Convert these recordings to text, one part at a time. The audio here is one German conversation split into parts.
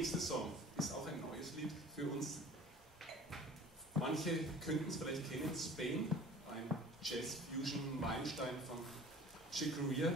nächste Song ist auch ein neues Lied für uns. Manche könnten es vielleicht kennen, Spain, ein Jazz-Fusion-Meilenstein von Chick Corea,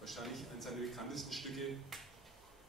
wahrscheinlich eines seiner bekanntesten Stücke. Ähm,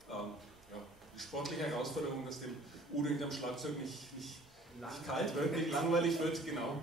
ja, die sportliche Herausforderung, dass dem Udo hinterm Schlagzeug nicht, nicht, nicht kalt wird, nicht langweilig wird, genau.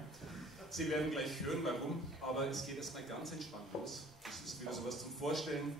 Sie werden gleich hören, warum, aber es geht erstmal ganz entspannt los. Das ist wieder sowas zum Vorstellen.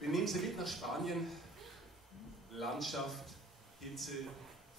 Wir nehmen Sie mit nach Spanien. Landschaft, Hitze,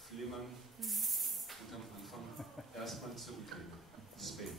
Flimmern und am Anfang erstmal zurücklegen. Spain.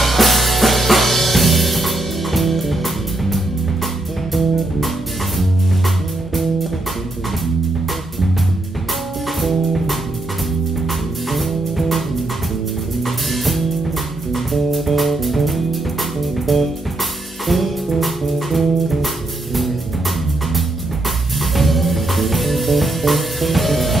Música